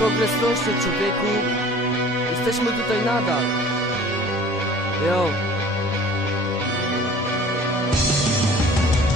progres rośnie, człowieku. Jesteśmy tutaj nadal. Yo.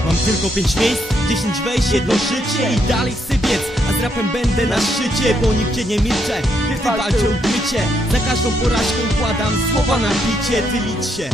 Mam tylko pięć miejsc, 10 wejść, jedno życie I dalej sypiec, a z rapem będę na szczycie Bo nigdzie nie milczę, gdy walczę ukrycie Za każdą porażkę układam słowa na bicie Ty licz się,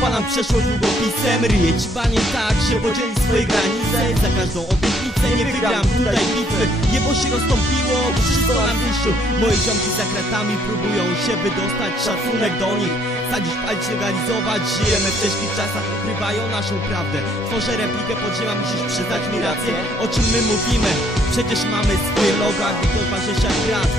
bo spalam przeszłość długopisem. Ryję ci banie tak, że podzieli swoje granice. Za każdą obietnicę nie wygram tutaj bitwy. Niebo się rozstąpiło, wszystko na wierzchu Moje ziomki za kratami próbują się wydostać. Szacunek do nich Sadzić, palić, legalizować Żyjemy w ciężkich czasach, ukrywają naszą prawdę Tworzę replikę podziemia, musisz przyznać mi rację O czym my mówimy? Przecież mamy swoje loga Gdy to ważniejsze jak grat,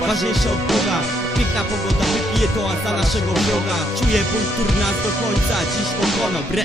ważniejsze od Boga Piękna pogoda, wypije to, za naszego wroga Czuję ból, który nas do końca dziś pokonał Bre!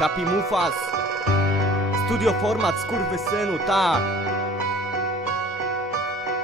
Kapi Mufas. Studio format, synu, tak.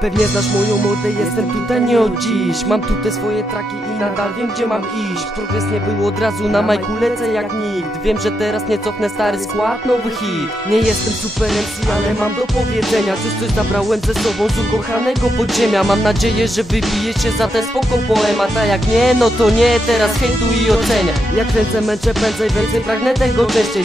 Pewnie znasz moją modę, jestem tutaj nie od dziś. Mam tutaj swoje traki i nadal wiem gdzie mam iść. Progres nie był od razu na majku lecę jak nikt. Wiem, że teraz nie cofnę stary skład, nowy hit. Nie jestem super MC, ale mam do powiedzenia. Coś coś zabrałem ze sobą z ukochanego podziemia. Mam nadzieję, że wybijecie za ten spoko poemat A jak nie, no to nie, teraz hejtuj i ocenia. Jak ręce męczę, pędzę więcej, pragnę tego częściej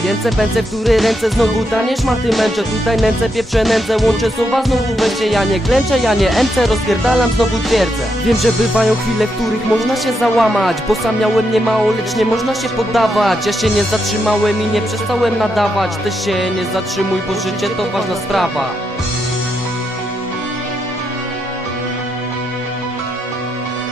Ręce pędzę, w które ręce znowu taniesz ma ty męczę. Tutaj nęcę, pieprzę nędzę, łączę słowa znowu weźcie. Ja nie klęczę, ja nie MC, rozpierdalam znowu twierdzę. Wiem, że bywają chwile, których można się załamać Bo sam miałem niemało, lecz nie można się poddawać. Ja się nie zatrzymałem i nie przestałem nadawać. Też się nie zatrzymuj, bo życie to ważna sprawa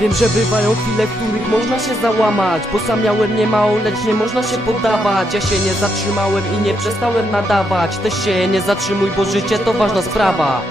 Wiem, że bywają chwile, w których można się załamać. Bo sam miałem niemało, lecz nie można się poddawać. Ja się nie zatrzymałem i nie przestałem nadawać. Też się nie zatrzymuj, bo życie to ważna sprawa